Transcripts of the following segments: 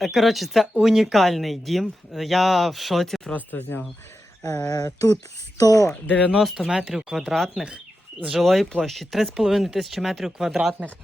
Е, коротше, це унікальний дім. Я в шоці просто з нього. Е, тут 190 метрів квадратних з жилої площі, 3,5 тисячі метрів квадратних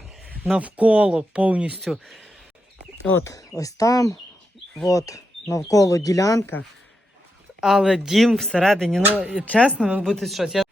навколо повністю. От, ось там, от, навколо ділянка. Але дім всередині, ну чесно, ви будете щось. Я...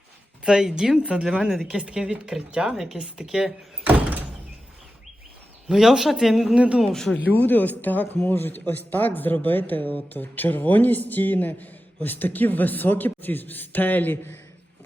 Цей дім це для мене якесь таке відкриття, якесь таке. Ну я в шоці, я не, думав, що люди ось так можуть ось так зробити. От червоні стіни, ось такі високі ці стелі,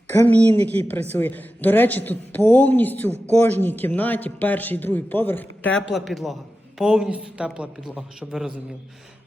камін, який працює. До речі, тут повністю в кожній кімнаті, перший, другий поверх, тепла підлога. Повністю тепла підлога, щоб ви розуміли.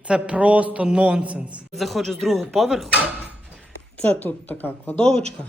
Це просто нонсенс. Заходжу з другого поверху. Це тут така кладовочка.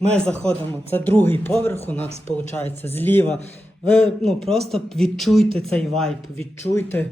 Ми заходимо, це другий поверх у нас виходить, зліва. Ви ну, просто відчуйте цей вайб, відчуйте.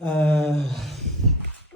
Е...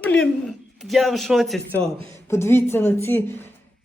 Блін, я в шоці з цього. Подивіться на ці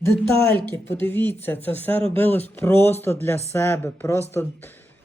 детальки, подивіться, це все робилось просто для себе. Просто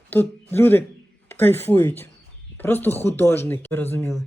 тут люди кайфують. Просто художники, розуміли.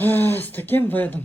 Е, З таким видом.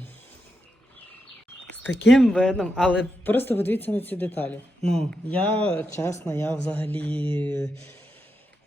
З таким видом, але просто подивіться на ці деталі. Ну, я чесно, я взагалі.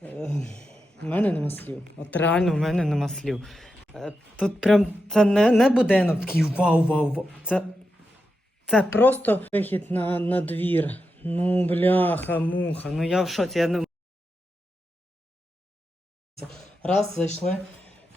В мене нема слів. От реально в мене нема слів. Е, Тут прям це не, не будинок такий вау, вау, вау. Це, це просто вихід на, на двір. Ну, бляха, муха. Ну я в шоці, я не. Раз зайшли.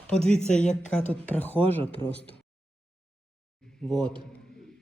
Подивіться, яка тут прихожа просто. Вот.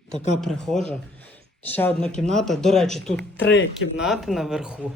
Така прихожа. Ще одна кімната. До речі, тут три кімнати наверху.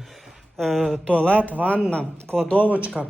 Е, туалет, ванна, кладовочка.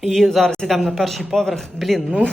І зараз йдемо на перший поверх. Блін, ну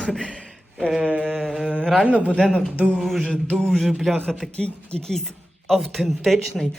е, реально будинок дуже, дуже бляха, такий якийсь автентичний.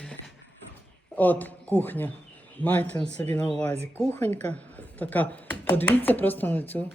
От, кухня. Майте собі на увазі. Кухонька. Така. Подивіться просто на цю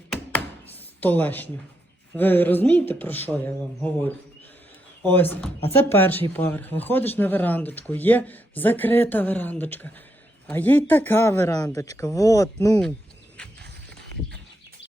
столешню. Ви розумієте, про що я вам говорю? Ось, а це перший поверх. Виходиш на верандочку, є закрита верандочка. А є й така верандочка. Вот, ну.